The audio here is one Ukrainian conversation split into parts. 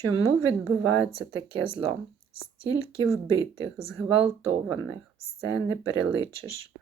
Чому відбувається таке зло? Стільки вбитих, зґвалтованих, все не переличиш.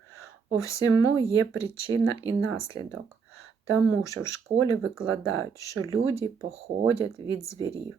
У всьому є причина і наслідок, тому що в школі викладають, що люди походять від звірів.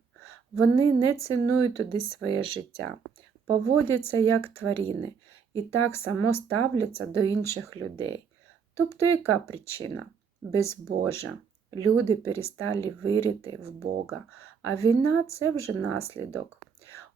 Вони не цінують туди своє життя, поводяться як тварини і так само ставляться до інших людей. Тобто, яка причина? Безбожа. Люди перестали вірити в Бога, а війна це вже наслідок.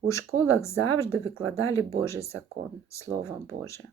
У школах завжди викладали Божий закон, Слово Боже.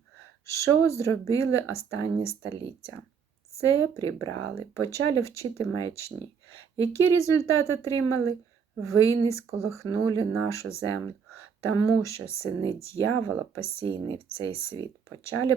Що зробили останні століття? Це прибрали, почали вчити маячні. Які результати отримали? Війни сколихнули нашу землю, тому що сини дьявола, посійний в цей світ, почали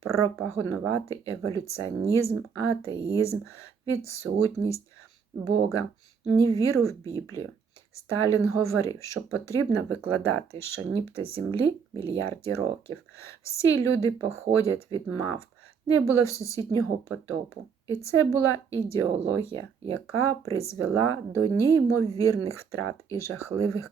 пропагонувати еволюціонізм, атеїзм, відсутність Бога, невіру в Біблію. Сталін говорив, що потрібно викладати, що нібто землі мільярді років. Всі люди походять від мавп, не було сусіднього потопу. І це була ідеологія, яка призвела до неймовірних втрат і жахливих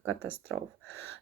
катастроф.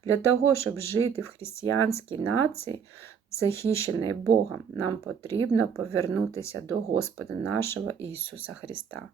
Для того, щоб жити в християнській нації, захищений Богом, нам потрібно повернутися до Господа нашого Ісуса Христа.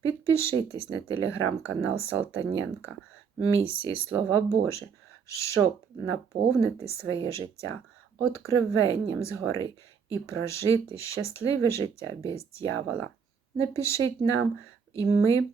Підпишитесь на телеграм-канал Салтаненка місії Слова Боже, щоб наповнити своє життя откровенням згори і прожити щасливе життя без дьявола. Напишіть нам, і ми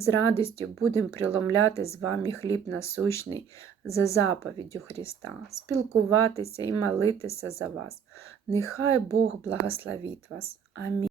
з радістю будемо приломляти з вами хліб насущний за заповіддю Христа, спілкуватися і молитися за вас. Нехай Бог благословить вас. Амінь.